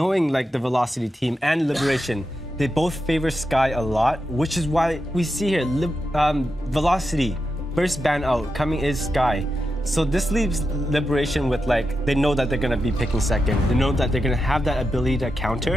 knowing like the Velocity team and Liberation, they both favor Skye a lot, which is why we see here um, Velocity first ban out coming is Skye. So this leaves Liberation with like they know that they're gonna be picking second. They know that they're gonna have that ability to counter,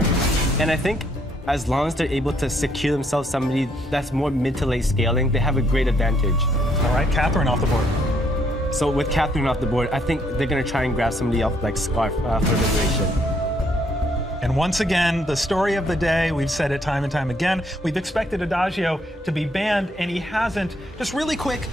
and I think as long as they're able to secure themselves somebody that's more mid to late scaling, they have a great advantage. All right, Catherine off the board. So with Catherine off the board, I think they're gonna try and grab somebody off like Skaarf uh, for Liberation. And once again, the story of the day, we've said it time and time again, we've expected Adagio to be banned, and he hasn't. Just really quick,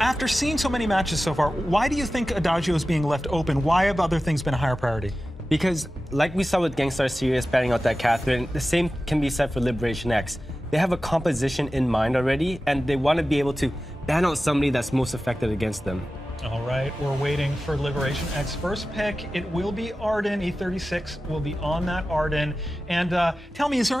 after seeing so many matches so far, why do you think Adagio is being left open? Why have other things been a higher priority? Because, like we saw with Gangstar Sirius banning out that Catherine, the same can be said for Liberation X. They have a composition in mind already, and they want to be able to ban out somebody that's most effective against them. All right, we're waiting for Liberation X first pick. It will be Ardan. E36 will be on that Ardan. And uh, tell me, is there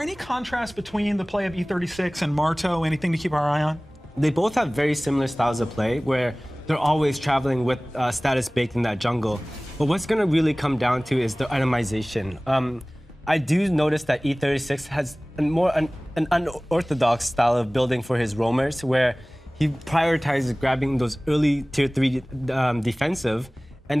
any contrast between the play of E36 and Marto? Anything to keep our eye on? They both have very similar styles of play, where they're always traveling with uh, status baked in that jungle. But what's going to really come down to is the itemization. Um, I do notice that E36 has a more an, an unorthodox style of building for his roamers, where he prioritizes grabbing those early tier three um, defensive, and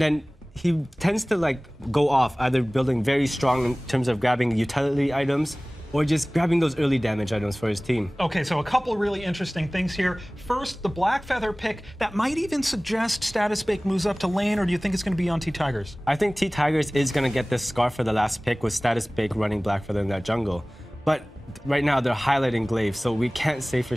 then he tends to like go off either building very strong in terms of grabbing utility items or just grabbing those early damage items for his team. Okay, so a couple really interesting things here. First, the Black Feather pick that might even suggest Status Bake moves up to lane, or do you think it's going to be on T Tigers? I think T Tigers is going to get this Skaarf for the last pick with Status Bake running Black Feather in that jungle. But right now they're highlighting Glaive, so we can't say for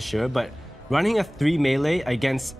sure. But running a three melee against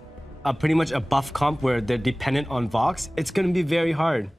a pretty much a buff comp where they're dependent on Vox, it's going to be very hard.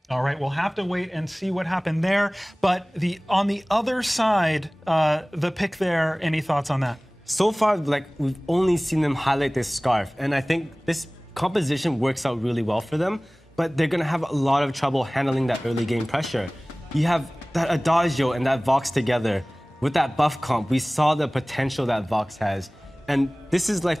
All right, we'll have to wait and see what happened there. But the on the other side, uh, the pick there. Any thoughts on that? So far, like we've only seen them highlight this Skaarf, and I think this composition works out really well for them. But they're gonna have a lot of trouble handling that early game pressure. You have that Adagio and that Vox together with that buff comp. We saw the potential that Vox has. And this is like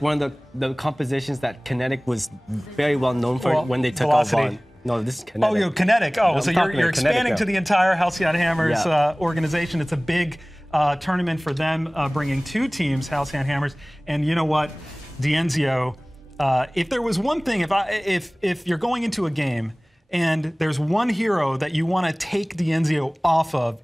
one of the, the compositions that Kinetic was very well known for Well, when they took Velocity. out Vaughn. No, this is Kinetic. Oh, you're kinetic. Oh, I'm so you're, you're about Kinetic expanding to the entire Halcyon Hammers Yeah. uh, organization. It's a big uh, tournament for them, uh, bringing two teams, Halcyon Hammers. And you know what, DNZio, uh, if there was one thing, if I, if if you're going into a game and there's one hero that you want to take DNZio off of,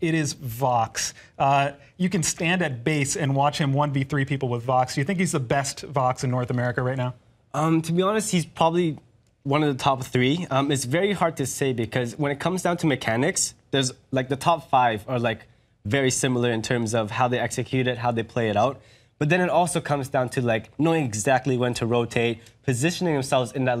it is Vox. Uh, you can stand at base and watch him 1v3 people with Vox. Do you think he's the best Vox in North America right now? Um, to be honest, he's probably one of the top three. Um, it's very hard to say because when it comes down to mechanics, there's like the top five are like very similar in terms of how they execute it, how they play it out. But then it also comes down to like knowing exactly when to rotate, positioning themselves in that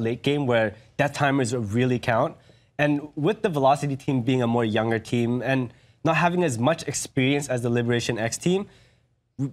late game where that timers really count. And with the Velocity team being a more younger team and not having as much experience as the Liberation X team,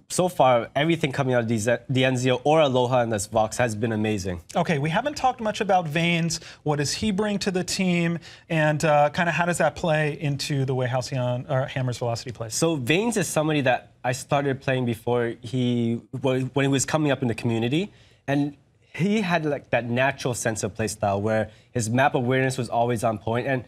so far everything coming out of DNZio or Aloha in this Vox has been amazing. Okay, we haven't talked much about Vains. What does he bring to the team, and uh, kind of how does that play into the way Halcyon or Hammer's Velocity plays? So Vains is somebody that I started playing before he when he was coming up in the community, and he had like that natural sense of playstyle where his map awareness was always on point, and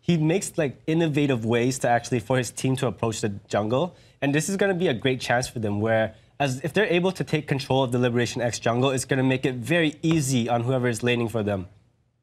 he makes like innovative ways to actually for his team to approach the jungle, and this is going to be a great chance for them where. As if they're able to take control of the Liberation X jungle, it's going to make it very easy on whoever is laning for them.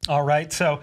All right, so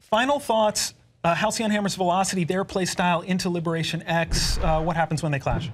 final thoughts. Uh, Halcyon Hammer's Velocity, their play style into Liberation X. Uh, what happens when they clash?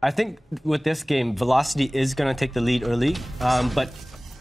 I think with this game, Velocity is going to take the lead early. Um, but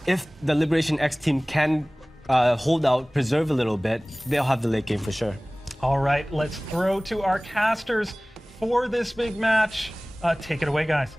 if the Liberation X team can uh, hold out, preserve a little bit, they'll have the late game for sure. All right, let's throw to our casters for this big match. Uh, take it away, guys.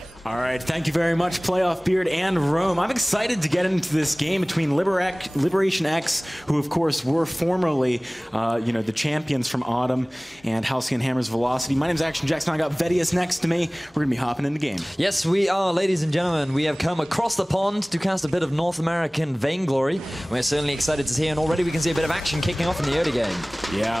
All right, thank you very much, Playoff Beard and Rome. I'm excited to get into this game between Liberec- Liberation X, who of course were formerly, uh, you know, the champions from Autumn, and Halcyon Hammer's Velocity. My name's Action Jackson. I got Vedius next to me. We're gonna be hopping in the game. Yes, we are, ladies and gentlemen. We have come across the pond to cast a bit of North American vainglory. We're certainly excited to see, and already we can see a bit of action kicking off in the early game. Yeah,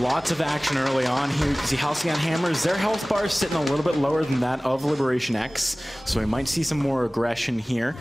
lots of action early on here. You can see Halcyon Hammers, their health bar is sitting a little bit lower than that of Liberation X, so we might see some more aggression here.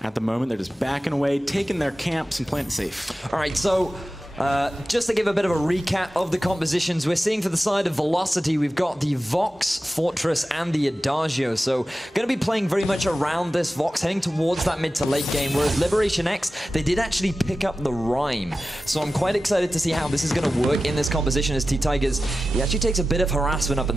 At the moment, they're just backing away, taking their camps and playing safe. All right, so Uh, just to give a bit of a recap of the compositions, we're seeing for the side of Velocity, we've got the Vox, Fortress, and the Adagio. So going to be playing very much around this Vox, heading towards that mid to late game, whereas Liberation X, they did actually pick up the Reim. So I'm quite excited to see how this is going to work in this composition as T-Tigers, he actually takes a bit of harassment up in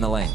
the lane.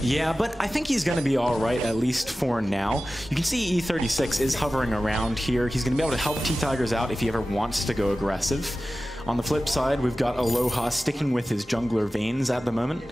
Yeah, but I think he's going to be all right, at least for now. You can see E36 is hovering around here. He's going to be able to help T-Tigers out if he ever wants to go aggressive. On the flip side, we've got Aloha sticking with his jungler Vains at the moment.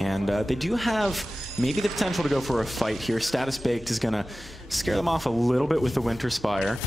And uh, they do have maybe the potential to go for a fight here. Status Baked is going to scare them off a little bit with the Winter Spire.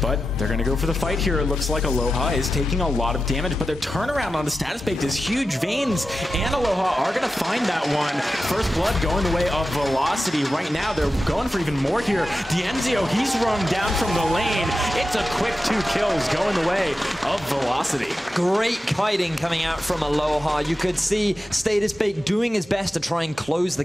But they're going to go for the fight here. It looks like Aloha is taking a lot of damage, but their turnaround on the Status Baked is huge. Vains and Aloha are going to find that one. First Blood going the way of Velocity. Right now, they're going for even more here. DNZio, he's run down from the lane. It's a quick two kills going the way of Velocity. Great kiting coming out from Aloha. You could see Status Bake doing his best to try and close the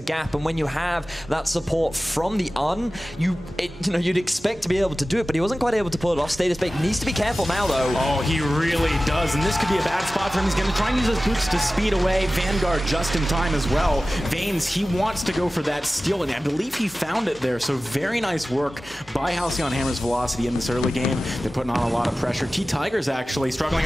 gap. And when you have that support from the Un, you it, you know, you'd expect to be able to do it, but he wasn't quite able to pull it off. Status Bake needs to be careful now, though. Oh, he really does, and this could be a bad spot for him. He's going to try and use his boots to speed away Vanguard just in time as well. Vains, he wants to go for that steal, and I believe he found it there, so very nice work by Halcyon Hammer's Velocity in this early game. They're putting on a lot of pressure. T-Tiger's actually struggling.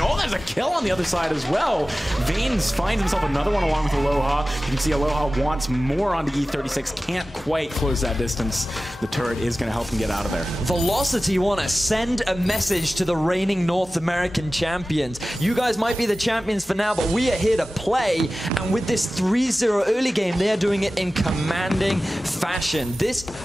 Oh, there's a kill on the other side as well. Vains finds himself another one along with Aloha. You can see Aloha wants more on the E36, can't quite close that distance. The turret is going to help him get out of there. Velocity want to send a message to the reigning North American champions. You guys might be the champions for now, but we are here to play. And with this 3-0 early game, they are doing it in commanding fashion. This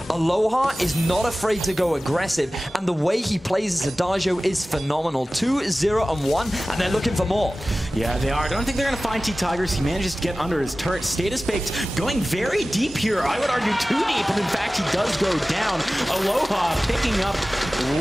Aloha is not afraid to go aggressive, and the way he plays as Adagio is phenomenal. 2-0 and 1, and they're looking for more. Yeah, they are. I don't think they're going to find T-Tigers. He manages to get under his turret. Status Baked going very deep here. I would argue too deep, and in fact, he does go down. Aloha picking up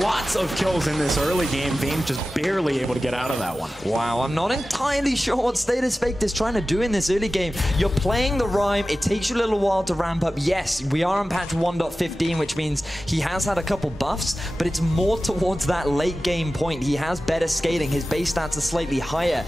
lots of kills in this early game. Vains just barely able to get out of that one. Wow, I'm not entirely sure what Status Baked is trying to do in this early game. You're playing the Reim. It takes you a little while to ramp up. Yes, we are on patch 1.15, which means he has had a couple buffs, but it's more towards that late game point. He has better skating. His base stats are slightly higher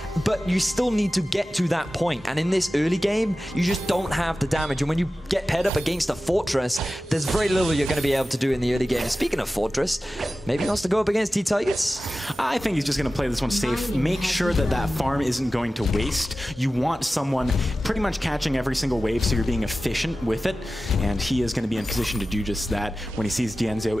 but you still need to get to that point. And in this early game, you just don't have the damage. And when you get paired up against a Fortress, there's very little you're going to be able to do in the early game. Speaking of Fortress, maybe he wants to go up against T-Tigers? I think he's just going to play this one safe. Make sure that that farm isn't going to waste. You want someone pretty much catching every single wave so you're being efficient with it. And he is going to be in position to do just that when he sees DNZio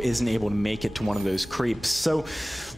isn't able to make it to one of those creeps. So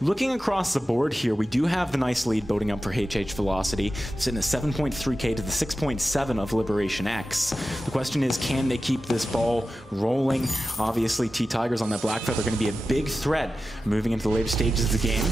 looking across the board here, we do have the nice lead building up for HH velocity, sitting at 7.3k to the 6.7 of Liberation X. The question is, can they keep this ball rolling? Obviously, T-Tigers on that Black Feather are going to be a big threat moving into the later stages of the game.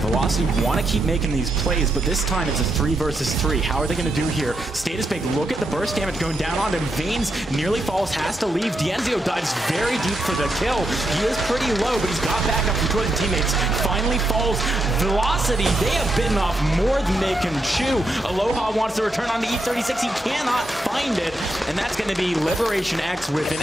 Velocity want to keep making these plays, but this time it's a three versus three. How are they going to do here? Status Baked, look at the burst damage going down on him. Vains nearly falls, has to leave. DNZio dives very deep for the kill. He is pretty low, but he's got back up from two teammates. Finally falls. Velocity, they have bitten off more than they can chew. Aloha wants to return on the E36. He cannot find it. And that's going to be Liberation X with an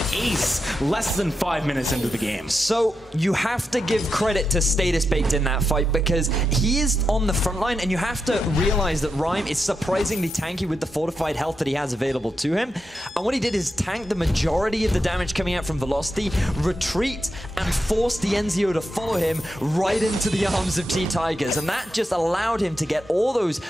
ace less than five minutes into the game. So you have to give credit to Status Baked in that fight because he is on the front line and you have to realize that Reim is surprisingly tanky with the fortified health that he has available to him. And what he did is tank the majority of the damage coming out from Velocity, retreat, and force DNZio to follow him right into the arms of T-Tigers. And that just allowed him to get all those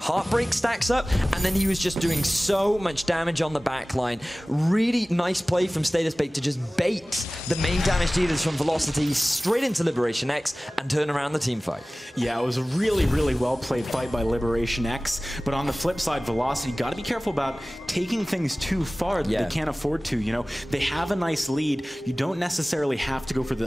Heartbreak stacks up, and then he was just doing so much damage on the backline. Really nice play from Status Bait to just bait the main damage dealers from Velocity straight into Liberation X and turn around the team fight. Yeah, it was a really, really well played fight by Liberation X. But on the flip side, Velocity got to be careful about taking things too far that Yeah. they can't afford to. You know, they have a nice lead. You don't necessarily have to go for the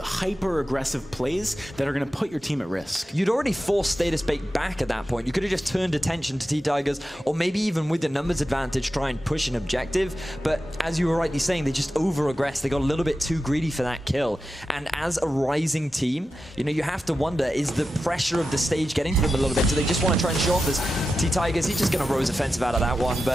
hyper aggressive plays that are going to put your team at risk. You'd already forced Status Bait back at that point. You could have just turned attention to T-Tigers, or maybe even with the numbers advantage, try and push an objective. But as you were rightly saying, they just over-aggressed. They got a little bit too greedy for that kill. And as a rising team, you know, you have to wonder, is the pressure of the stage getting to them a little bit? Do they just want to try and show off as T-Tigers? He's just going to Rose offensive out of that one. But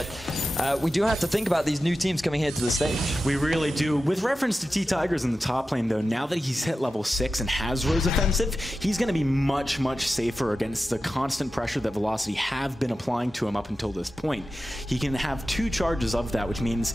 uh, we do have to think about these new teams coming here to the stage. We really do. With reference to T Tigers in the top lane, though, now that he's hit level 6 and has Rose Offensive, he's going to be much, much safer against the constant pressure that Velocity have been applying to him up until this point. He can have two charges of that, which means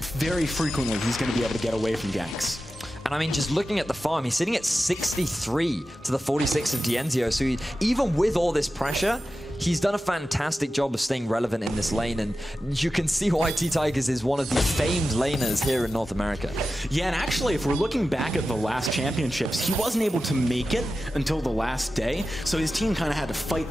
very frequently he's going to be able to get away from ganks. And I mean, just looking at the farm, he's sitting at 63 to the 46 of DNZio. So he, even with all this pressure, he's done a fantastic job of staying relevant in this lane, and you can see why T Tigers is one of the famed laners here in North America. Yeah, and actually, if we're looking back at the last championships, he wasn't able to make it until the last day, so his team kind of had to fight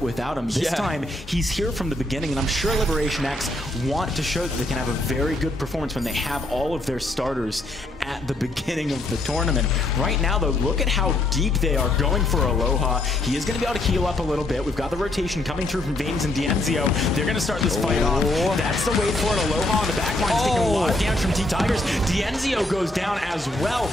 without him. This Yeah. time, he's here from the beginning, and I'm sure Liberation X want to show that they can have a very good performance when they have all of their starters at the beginning of the tournament. Right now, though, look at how deep they are going for Aloha. He is going to be able to heal up a little bit. We've got the rotation coming through from Vains and DNZio. They're going to start this fight off. Oh. That's the way for it. Aloha on the back line, taking a oh. lot of damage from T-Tigers. DNZio goes down as well.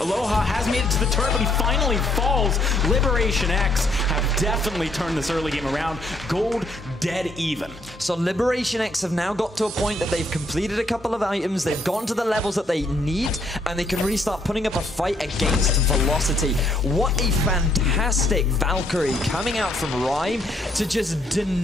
Aloha has made it to the turret, but he finally falls. Liberation X have definitely turned this early game around. Gold dead even. So Liberation X have now got to a point that they've completed a couple of items, they've gone to the levels that they need, and they can really start putting up a fight against Velocity. What a fantastic Valkyrie coming out from Reim to just deny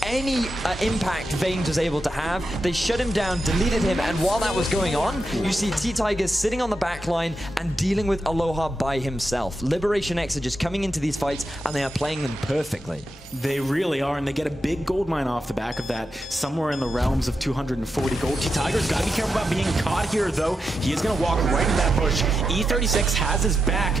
any uh, impact Vains was able to have. They shut him down, deleted him, and while that was going on, you see T-Tiger sitting on the back line and dealing with Aloha by himself. Liberation X are just coming into these fights, and they are playing them perfectly. They really are, and they get a big gold mine off the back of that, somewhere in the realms of 240 gold. T-Tigers got to be careful about being caught here, though. He is going to walk right in that bush. E36 has his back,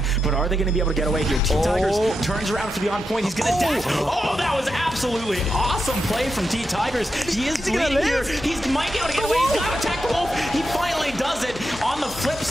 but are they going to be able to get away here? T-Tigers Oh. turns around for the on point. He's going to oh. dash. Oh, that was absolutely awesome play from T-Tigers. He is Is he bleeding here. He might be able to get away. He's got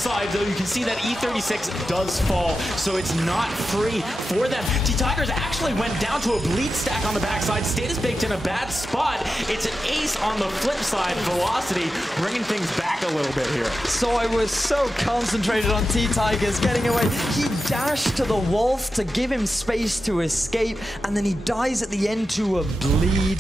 side, though, you can see that E36 does fall, so it's not free for them. T-Tigers actually went down to a bleed stack on the backside. Status baked in a bad spot. It's an ace on the flip side. Velocity bringing things back a little bit here. So I was so concentrated on T-Tigers getting away. He dashed to the wolf to give him space to escape, and then he dies at the end to a bleed.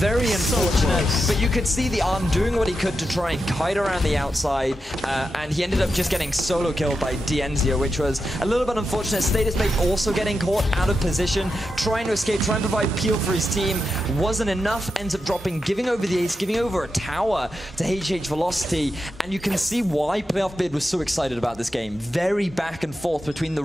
Very unfortunate. but you could see the arm doing what he could to try and kite around the outside, uh, and he ended up just getting solo killed by DNZio, which was a little bit unfortunate. Status Bait also getting caught out of position, trying to escape, trying to provide peel for his team. Wasn't enough, ends up dropping, giving over the ace, giving over a tower to HH Velocity, and you can see why Playoff Beard was so excited about this game. Very back and forth between the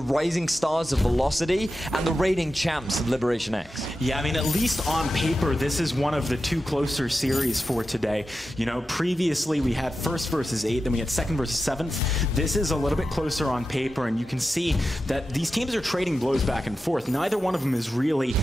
rising stars of Velocity and the reigning champs of Liberation X. Yeah, I mean, at least on paper, this is one of the two closer series for today. You know, previously we had first versus eight, then we had second versus seventh. This is a little bit closer on paper, and you can see that these teams are trading blows back and forth. Neither one of them is really.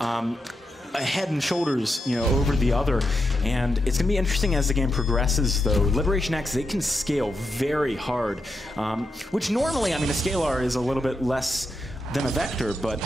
Um, head and shoulders, you know, over the other. And it's going to be interesting as the game progresses, though. Liberation X, they can scale very hard, um, which normally, I mean, a scalar is a little bit less than a vector, but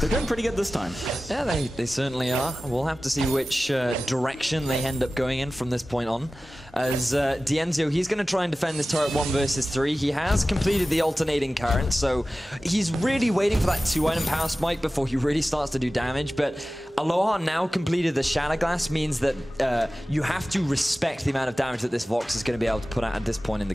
they're doing pretty good this time. Yeah, they, they certainly are. We'll have to see which uh, direction they end up going in from this point on. As uh, DNZio, he's going to try and defend this turret 1 versus 3. He has completed the alternating current, so he's really waiting for that 2-item power spike before he really starts to do damage. But Aloha now completed the Shatterglass means that uh, you have to respect the amount of damage that this Vox is going to be able to put out at this point in the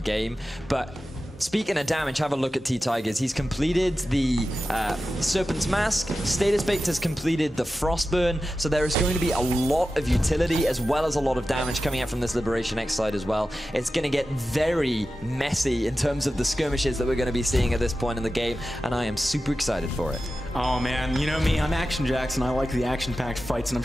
game. But Speaking of damage, have a look at T-Tigers. He's completed the uh, Serpent's Mask. Status Baked has completed the Frostburn. So there is going to be a lot of utility as well as a lot of damage coming out from this Liberation X side as well. It's going to get very messy in terms of the skirmishes that we're going to be seeing at this point in the game. And I am super excited for it. Oh man, you know me, I'm Action Jackson. I like the action-packed fights, and I'm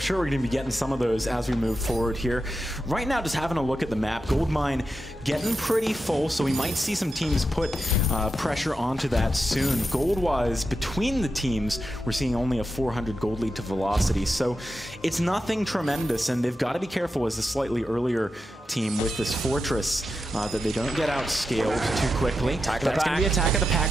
sure we're going to be getting some of those as we move forward here. Right now, just having a look at the map, Goldmine getting pretty full, so we might see some teams put uh, pressure onto that soon. Gold-wise, between the teams, we're seeing only a 400 gold lead to Velocity, so it's nothing tremendous, and they've got to be careful as the slightly earlier team with this Fortress uh, that they don't get outscaled too quickly. Attack the That's going to be attack of the pack.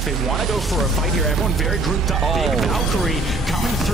They want to go for a fight here. Everyone very grouped up. Oh. Big Valkyrie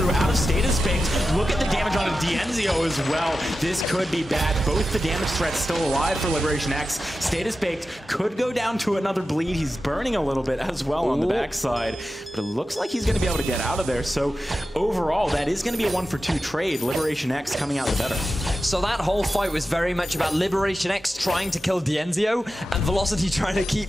through out of status baked. Look at the damage on DNZio as well. This could be bad. Both the damage threats still alive for Liberation X. Status baked could go down to another bleed. He's burning a little bit as well on the backside, but it looks like he's going to be able to get out of there. So overall, that is going to be a one for two trade. Liberation X coming out the better. So that whole fight was very much about Liberation X trying to kill DNZio and Velocity trying to keep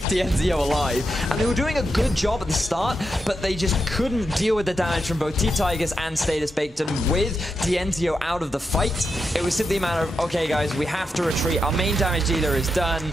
DNZio alive. And they were doing a good job at the start, but they just couldn't deal with the damage from both T-Tigers and Status Baked. With DNZio out of the fight, it was simply a matter of, okay guys, we have to retreat. Our main damage dealer is done.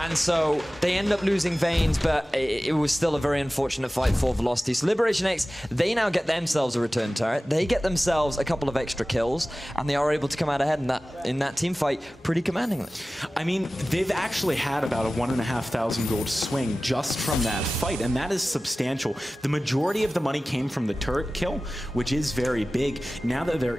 And so they end up losing Vains, but it, it was still a very unfortunate fight for Velocity. So Liberation X, they now get themselves a return turret. They get themselves a couple of extra kills, and they are able to come out ahead in that in that team fight pretty commandingly. I mean, they've actually had about a one and a half thousand gold swing just from that fight, and that is substantial. The majority of the money came from the turret kill, which is very big. Now that they're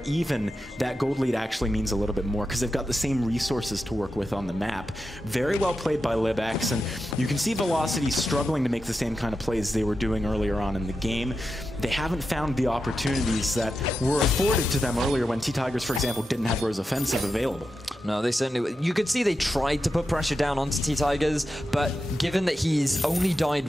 even, that gold lead actually means a little bit more because they've got the same resources to work with on the map. Very well played by LibX, and you can see Velocity struggling to make the same kind of plays they were doing earlier on in the game. They haven't found the opportunities that were afforded to them earlier when T-Tigers, for example, didn't have Rose Offensive available. No, they certainly. You could see they tried to put pressure down onto T Tigers, but given that he's only died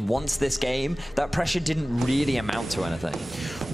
once this game, that pressure didn't really amount to anything.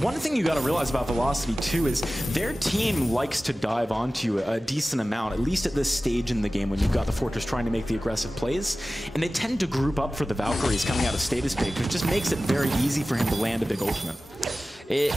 One thing you got to realize about Velocity too is their team likes to dive onto you a decent amount, at least at this stage in the game when you've got the Fortress trying to make the aggressive plays, and they tend to group up for the Valkyries coming out of Status Baked, which just makes it very easy for him to land a big ultimate. It,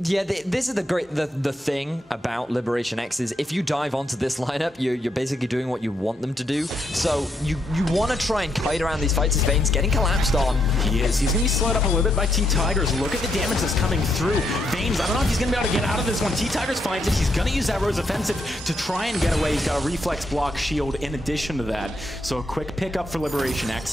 yeah, th this is the great the, the thing about Liberation X is if you dive onto this lineup, you're, you're basically doing what you want them to do. So you you want to try and kite around these fights as Vains's getting collapsed on. He is. He's going to be slowed up a little bit by T-Tigers. Look at the damage that's coming through. Vains, I don't know if he's going to be able to get out of this one. T-Tigers finds it. He's going to use that Rose Offensive to try and get away. He's got a reflex block shield in addition to that. So a quick pickup for Liberation X.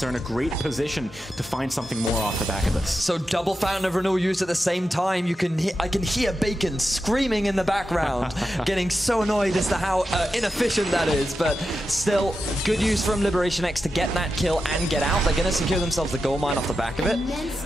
They're in a great position to find something more off the back of this. So double fountain of renewal used at the same time. You can he- I can hear Bacon screaming in the background, getting so annoyed as to how uh, inefficient that is. But still, good use from Liberation X to get that kill and get out. They're going to secure themselves the gold mine off the back of it.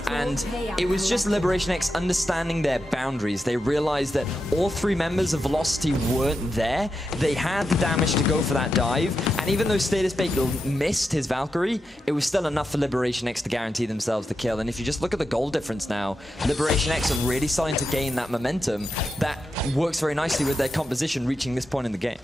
And it was just Liberation X understanding their boundaries. They realized that all three members of Velocity weren't there. They had the damage to go for that dive. And even though Status Bacon missed his Valkyrie, it was still enough for Liberation X to guarantee themselves the kill. And if you just look at the goal difference now, Liberation X are really starting to gain that momentum that works very nicely with their composition reaching this point in the game.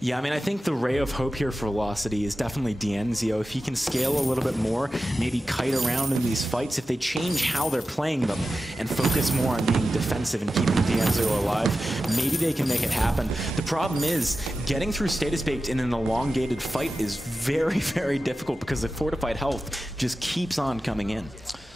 Yeah, I mean, I think the ray of hope here for Velocity is definitely DNZio. If he can scale a little bit more, maybe kite around in these fights, if they change how they're playing them and focus more on being defensive and keeping DNZio alive, maybe they can make it happen. The problem is, getting through Status Baked in an elongated fight is very, very difficult because the fortified health just keeps on coming in.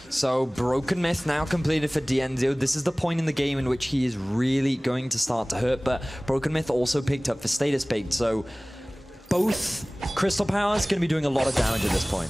So Broken Myth now completed for DNZio. This is the point in the game in which he is really going to start to hurt, but Broken Myth also picked up for Status Baked, so both Crystal Powers going to be doing a lot of damage at this point.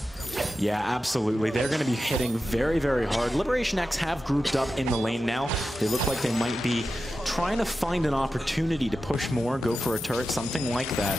Yeah, absolutely. They're going to be hitting very, very hard. Liberation X have grouped up in the lane now. They look like they might be trying to find an opportunity to push more, go for a turret, something like that.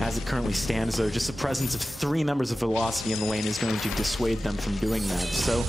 As it currently stands, though, just the presence of three members of Velocity in the lane is going to dissuade them from doing that. So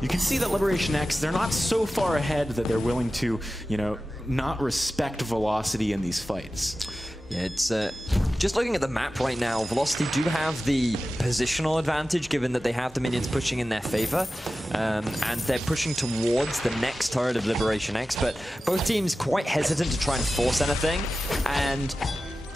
you can see that Liberation X, they're not so far ahead that they're willing to, you know, not respect Velocity in these fights. Yeah, it's uh, just looking at the map right now. Velocity do have the positional advantage, given that they have the minions pushing in their favor, um, and they're pushing towards the next turret of Liberation X. But both teams quite hesitant to try and force anything, and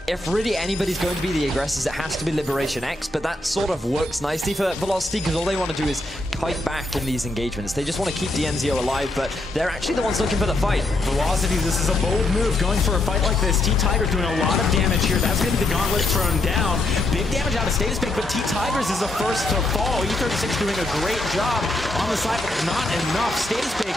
if really anybody's going to be the aggressors, it has to be Liberation X, but that sort of works nicely for Velocity because all they want to do is kite back in these engagements. They just want to keep DNZio alive, but they're actually the ones looking for the fight. Velocity, this is a bold move going for a fight like this. T-Tiger's doing a lot of damage here. That's going to be the gauntlet thrown down. Big damage out of status pick, but T-Tigers is the first to fall. E36 doing a great job on the side, but not enough. Status pick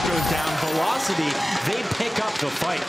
goes down. Velocity, they pick up the fight.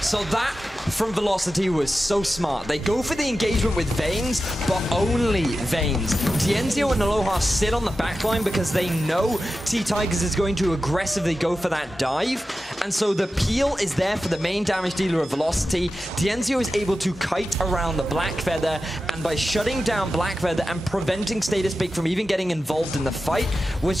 So that from Velocity was so smart. They go for the engagement with Vains, but only Vains. DNZio and Aloha sit on the backline because they know T-Tigers is going to aggressively go for that dive. And so the peel is there for the main damage dealer of Velocity. DNZio is able to kite around the Black Feather, and by shutting down Black Feather and preventing Status Baked from even getting involved in the fight was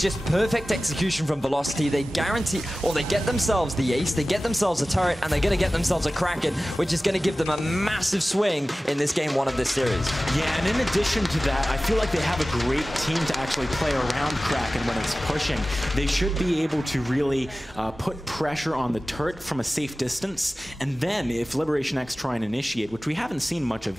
just perfect execution from Velocity. They guarantee, or they get themselves the ace, they get themselves a turret, and they're going to get themselves a Kraken, which is going to give them a massive swing in this game one of this series. Yeah, and in addition to that, I feel like they have a great team to actually play around Kraken when it's pushing. They should be able to really uh, put pressure on the turret from a safe distance, and then if Liberation X try and initiate, which we haven't seen much of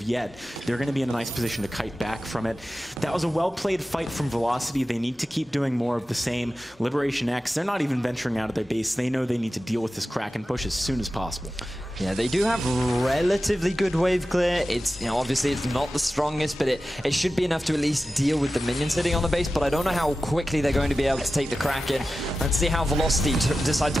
yet, they're going to be in a nice position to kite back from it. That was a well-played fight from Velocity. They need to keep doing more of the same. Liberation X, they're not even venturing out of their base. They know they need to deal with this Kraken push as soon as possible. Yeah, they do have relatively good wave clear. It's, you know, obviously it's not the strongest, but it, it should be enough to at least deal with the minions sitting on the base, but I don't know how quickly they're going to be able to take the Kraken. Let's see how Velocity decide to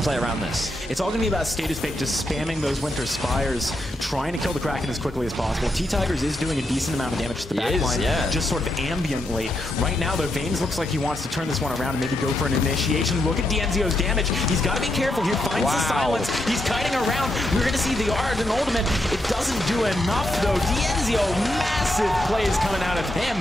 play around this. It's all going to be about status bait, just spamming those Winter Spires, trying to kill the Kraken as quickly as possible. T-Tigers is doing a decent amount of damage to the is, backline, yeah. just sort of ambiently. Right now, the Vains looks like he wants to turn this one around and maybe go for an initiation. Look at DNZio's damage. He's got to be careful here. Finds Wow. the silence. He's kiting around. We're going to see the Ardan Ultimate. It doesn't do enough, though. DNZio, massive plays coming out of him.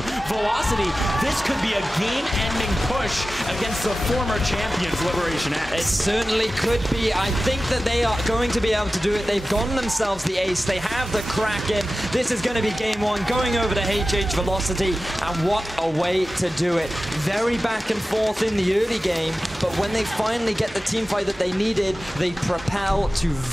Velocity, this could be a game-ending push against the former champions, Liberation It certainly could be. I think that they are going to be able to do it. They've gotten themselves the ace. They have the Kraken. This is going to be game one, going over to HH Velocity. And what a way to do it. Very back and forth in the early game, but when they finally get the team fight that they needed, they propel to victory.